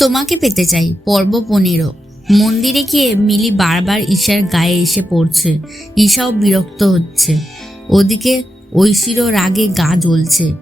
তোমাকে পেতে চাই, পর্ব পনেরো। মন্দিরে গিয়ে মিলি বারবার ঈশার গায়ে এসে পড়ছে। ঈশাও বিরক্ত হচ্ছে। ওদিকে ঐশীরও রাগে গা জ্বলছে।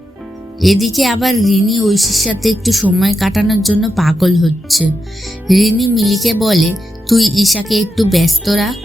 এদিকে আবার রিনি ঐশীর সাথে একটু সময় কাটানোর জন্য পাগল হচ্ছে। রিনি মিলিকে বলে, তুই ঈশাকে একটু ব্যস্ত রাখ।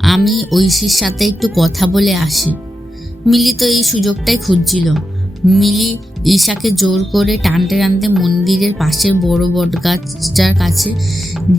আমি ঐশীর সাথে একটু কথা বলে আসি। মিলি তো এই সুযোগটাই খুঁজছিল। মিলি ঈশাকে জোর করে টানতে টানতে মন্দিরের পাশের বড় বট গাছটার কাছে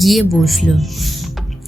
গিয়ে বসল।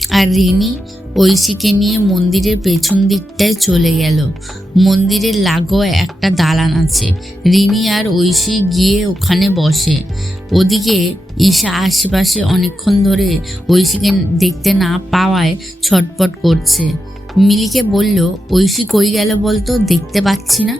আর রিনি ঐশীকে নিয়ে মন্দিরের পেছন দিকটায় চলে গেল। মন্দিরের লাগোয়া একটা দালান আছে। রিনি আর ঐশী গিয়ে ওখানে বসে। ওদিকে ঈশা আশেপাশে অনেকক্ষণ ধরে ঐশীকে দেখতে না পাওয়ায় ছটপট করছে। মিলিকে বলল, ঐশী কই গেল বলতো? দেখতে পাচ্ছি না।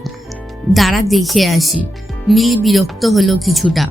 দাঁড়া, দেখে আসি। মিলি বিরক্ত হলো কিছুটা।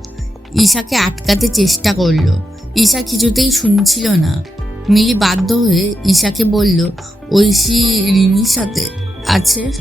ঈশাকে আটকাতে চেষ্টা করল। ঈশা কিছুতেই শুনছিল না। মিলি বাধ্য হয়ে ঈশাকে বলল, ঐশী রিমির সাথে আছে?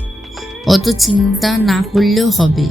অত চিন্তা না করলেও হবে।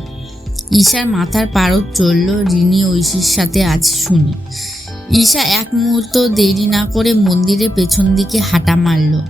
ঈশার মাথার পারদ চলল রিনি ঐশীর সাথে আছে শুনে। ঈশা এক মুহূর্ত দেরি না করে মন্দিরের পেছন দিকে হাঁটা মারল।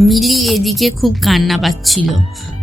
মিলি এদিকে খুব কান্না পাচ্ছিল।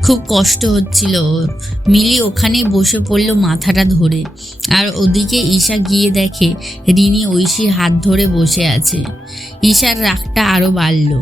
খুব কষ্ট হচ্ছিল। ওর মিলি ওখানে বসে পড়ল মাথাটা ধরে। আর ওদিকে ঈশা গিয়ে দেখে, রিনি ঐশীর হাত ধরে বসে আছে। ঈশার রাগটা আরও বাড়ল।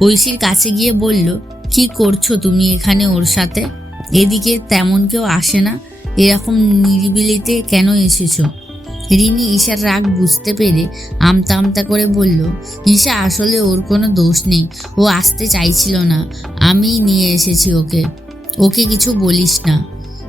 ঐশীর কাছে গিয়ে বলল, কি করছ তুমি এখানে ওর সাথে? এদিকে তেমন কেউ আসে না। এরকম নিরিবিলিতে কেন এসেছ? রিনি ঈশার রাগ বুঝতে পেরে আমতা আমতা করে বলল, ঈশা, আসলে ওর কোনো দোষ নেই। ও আসতে চাইছিল না। আমিই নিয়ে এসেছি ওকে। ওকে কিছু বলিস না।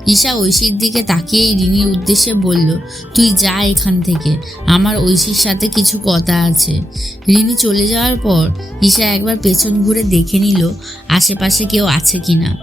ঈশা ঐশীর দিকে তাকিয়েই রিনির উদ্দেশ্যে বলল, তুই যা এখান থেকে। আমার ঐশীর সাথে কিছু কথা আছে। রিনি চলে যাওয়ার পর ঈশা একবার পেছন ঘুরে দেখে নিল, আশেপাশে কেউ আছে কি না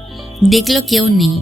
দেখল কেউ নেই।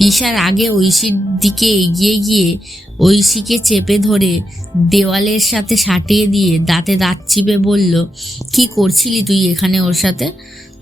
ঈশার আগে ঐশীর দিকে এগিয়ে গিয়ে ঐশীকে চেপে ধরে দেওয়ালের সাথে সাটিয়ে দিয়ে দাঁতে দাঁত চিপে বলল, কি করছিলি তুই এখানে ওর সাথে?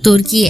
তোর কি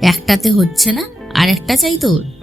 একটাতে হচ্ছে না? আর একটা চাই তোর?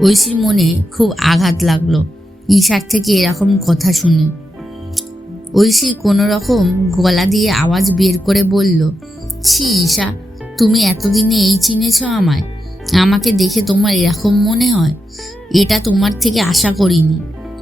ঐশীর মনে খুব আঘাত লাগল। ঈশার থেকে এরকম কথা শুনে। ঐশী কোনো রকম গলা দিয়ে আওয়াজ বের করে বলল, ছি ঈশা, তুমি এতদিনে এই চিনেছ আমায়। আমাকে দেখে তোমার এরকম মনে হয়। এটা তোমার থেকে আশা করিনি।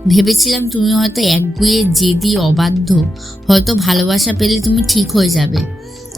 ভেবেছিলাম তুমি হয়তো একগুয়ে জেদি, অবাধ্য। হয়তো ভালোবাসা পেলে তুমি ঠিক হয়ে যাবে।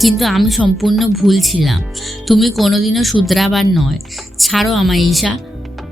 কিন্তু আমি সম্পূর্ণ ভুল ছিলাম। তুমি কোনোদিনও শুধরাবার নয়। ছাড়ো আমায় ঈশা।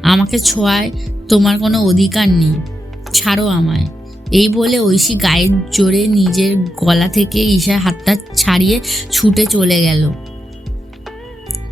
আমাকে ছোঁয়ায়, তোমার কোনো অধিকার নেই। ছাড়ো আমায়। এই বলে ঐশী গায়ের জোরে নিজের গলা থেকে ঈশার হাতটা ছাড়িয়ে ছুটে চলে গেল।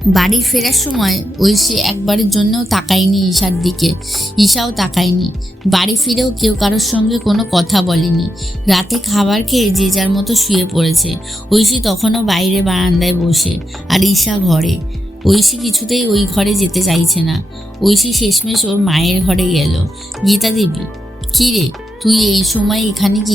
বাড়ি ফেরার সময় ঐশী একবারের জন্যও তাকায়নি ঈশার দিকে। ঈশাও তাকায়নি। বাড়ি ফিরেও কেউ কারোর সঙ্গে কোনো কথা বলেনি। রাতে খাবার খেয়ে যে যার মতো শুয়ে পড়েছে। ঐশী তখনও বাইরে বারান্দায় বসে, আর ঈশা ঘরে। ঐশী কিছুতেই ওই ঘরে যেতে চাইছে না। ঐশী শেষমেশ ওর মায়ের ঘরে গেল। গীতা দেবী, কী রে? তুই এই সময় এখানে কি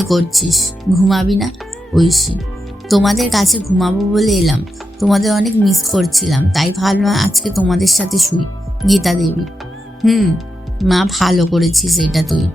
করছিস? ঘুমাবি না? ঐশী, তোমাদের কাছে ঘুমাবো বলে এলাম। তোমাদের অনেক মিস করছিলাম, তাই ভাবলাম আজকে তোমাদের সাথে শুই। গীতা দেবী, হুম, মা ভালো করেছিস এটা তুই।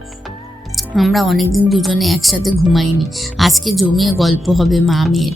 আমরা অনেকদিন দুজনে একসাথে ঘুমাইনি। আজকে জমিয়ে গল্প হবে মা মেয়ের।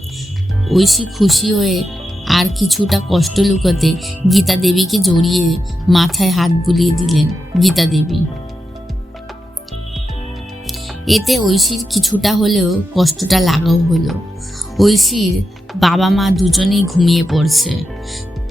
ঐশী খুশি হয়ে আর কিছুটা কষ্ট লুকোতে গীতা দেবীকে জড়িয়ে মাথায় হাত বুলিয়ে দিলেন গীতা দেবী। এতে ঐশীর কিছুটা হলেও কষ্টটা লাঘব হলো। ঐশীর বাবা মা দুজনেই ঘুমিয়ে পড়ছে।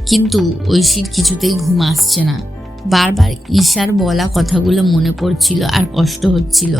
কিন্তু ঐশীর কিছুতেই ঘুম আসছে না। বারবার ঈশার বলা কথাগুলো মনে পড়ছিল আর কষ্ট হচ্ছিল।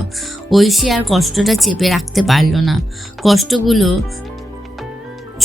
ঐশী আর কষ্টটা চেপে রাখতে পারল না। কষ্টগুলো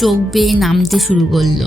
চোখ বেয়ে নামতে শুরু করল।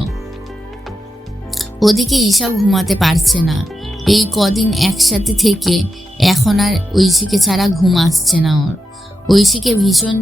ওদিকে ঈশা ঘুমাতে পারছে না। এই কদিন একসাথে থেকে এখন আর ঐশীকে ছাড়া ঘুম আসছে না ওর। ঐশীকে ভীষণ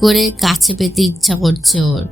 করে কাছে পেতে ইচ্ছা করছে ওর।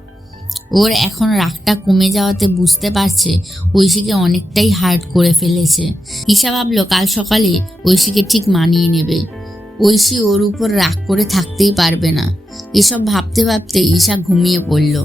ওর এখন রাগটা কমে যাওয়াতে বুঝতে পারছে ঐশীকে অনেকটাই হার্ট করে ফেলেছে। ঈশা ভাবলো, কাল সকালে ঐশীকে ঠিক মানিয়ে নেবে। ঐশী ওর উপর রাগ করে থাকতেই পারবে না। এসব ভাবতে ভাবতে ঈশা ঘুমিয়ে পড়ল।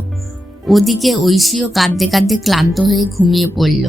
ওদিকে ঐশীও কাঁদতে কাঁদতে ক্লান্ত হয়ে ঘুমিয়ে পড়ল।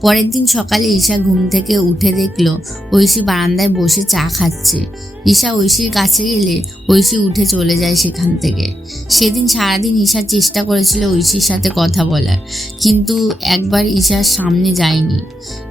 পরের দিন সকালে ঈশা ঘুম থেকে উঠে দেখল ঐশী বারান্দায় বসে চা খাচ্ছে। ঈশা ঐশীর কাছে গেলে ঐশী উঠে চলে যায় সেখান থেকে। সেদিন সারাদিন ঈশা চেষ্টা করেছিল ঐশীর সাথে কথা বলার, কিন্তু একবার ঈশার সামনে যায়নি।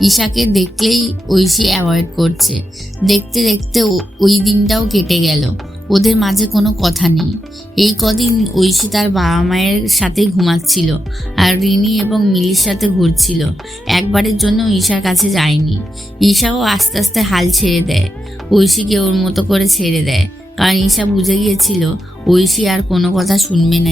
ঈশাকে দেখলেই ঐশী অ্যাভয়েড করছে। দেখতে দেখতে ওই দিনটাও কেটে গেল। ওদের মাঝে কোনো কথা নেই। এই কদিন ঐশী তার বাবা মায়ের সাথে ঘুমাচ্ছিল আর রিনি এবং মিলির সাথে ঘুরছিল। একবারের জন্য ঈশার কাছে যায়নি। ঈশাও আস্তে আস্তে হাল ছেড়ে দেয়। ঐশীকে ওর মতো করে ছেড়ে দেয়। কারণ ঈশা বুঝে গিয়েছিল ঐশী আর কোনো কথা শুনবে না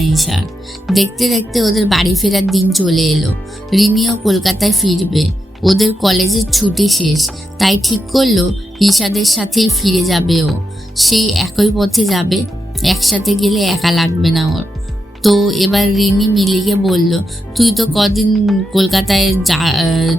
ঈশার। দেখতে দেখতে ওদের বাড়ি ফেরার দিন চলে এলো। রিনিও কলকাতায় ফিরবে। ওদের কলেজের ছুটি শেষ, তাই ঠিক করল ঈশাদের সাথেই ফিরে যাবে ও। সেই একই পথে যাবে, একসাথে গেলে একা লাগবে না ওর। তো এবার রিনি মিলিকে বলল, তুই তো কদিন কলকাতায় যা,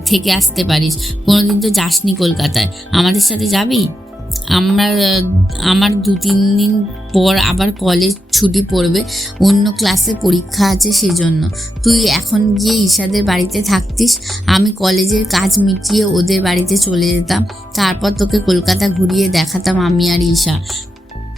থেকে আসতে পারিস, কোনোদিন তো যাসনি কলকাতায়। আমাদের সাথে যাবি? আমরা, আমার দু তিন দিন পর আবার কলেজ ছুটি পড়বে, অন্য ক্লাসে পরীক্ষা আছে সেজন্য। তুই এখন গিয়ে ঈশাদের বাড়িতে থাকতিস, আমি কলেজের কাজ মিটিয়ে ওদের বাড়িতে চলে যেতাম। তারপর তোকে কলকাতা ঘুরিয়ে দেখাতাম আমি আর ঈশা।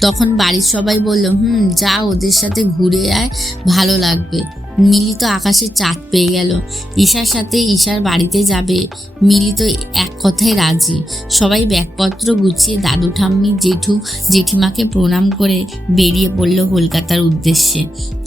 তখন বাড়ির সবাই বলল, হুম, যা ওদের সাথে ঘুরে আয়, ভালো লাগবে। মিলি তো আকাশে চাঁদ পেয়ে গেল। ঈশার সাথে ঈশার বাড়িতে যাবে। মিলি তো এক কথায় রাজি। সবাই ব্যাগপত্র গুছিয়ে দাদু ঠাম্মি, জেঠু, জেঠিমাকে প্রণাম করে বেরিয়ে পড়ল কলকাতার উদ্দেশ্যে।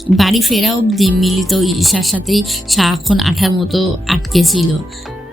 বাড়ি ফেরা অবধি মিলি তো ঈশার সাথেই সারাক্ষণ আঠার মতো আটকে ছিল।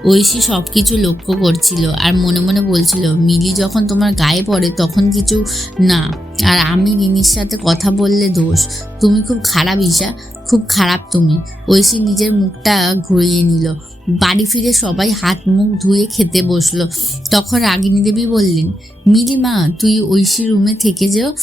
ঐশী সব কিছু লক্ষ্য করছিল আর মনে মনে বলছিল, মিলি যখন তোমার গায়ে পড়ে তখন কিছু না। আর আমি রিনির সাথে কথা বললে দোষ। তুমি খুব খারাপ ঈশা, খুব খারাপ তুমি। ঐশী নিজের মুখটা ঘুরিয়ে নিল। বাড়ি ফিরে সবাই হাত মুখ ধুয়ে খেতে বসল। তখন রাগিনী দেবী বললেন, মিলি মা, তুই ঐশী রুমে থেকে যেও।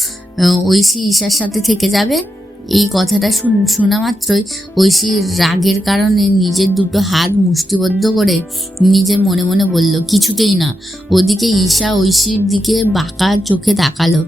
ঐশী ঈশার সাথে থেকে যাবে? এই কথাটা শুন- মাত্রই ঐশীর রাগের কারণে নিজের দুটো হাত মুষ্টিবদ্ধ করে নিজের মনে মনে বলল, কিছুতেই না। ওদিকে ঈশা ঐশীর দিকে বাঁকা চোখে তাকালো।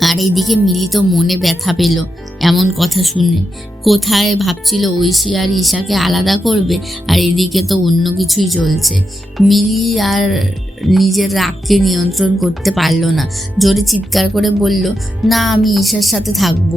আর এইদিকে মিলি তো মনে ব্যথা পেল এমন কথা শুনে। কোথায় ভাবছিল ঐশী আর ঈশাকে আলাদা করবে, আর এদিকে তো অন্য কিছুই চলছে। মিলি আর নিজের রাগকে নিয়ন্ত্রণ করতে পারল না। জোরে চিৎকার করে বলল, না, আমি ঈশার সাথে থাকব।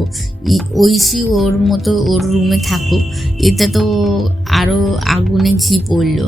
ঐশী ওর মতো ওর রুমে থাকুক। এতে তো আরও আগুনে ঘি পড়ল।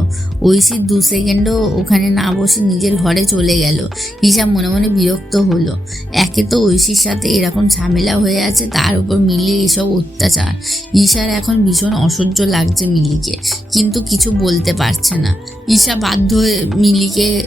ঐশী দু সেকেন্ডও ওখানে না বসে নিজের ঘরে চলে গেল। ঈশা মনে মনে বিরক্ত হলো। একে তো ঐশীর সাথে এরকম ঝামেলা হয়ে আছে, তার উপর মিলিয়ে এসব অত্যাচার। ঈশার এখন ভীষণ অসহ্য লাগছে মিলিকে, কিন্তু কিছু বলতে পারছে না। ঈশা বাধ্য হয়ে মিলিকে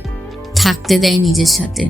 থাকতে দেয় নিজের সাথে।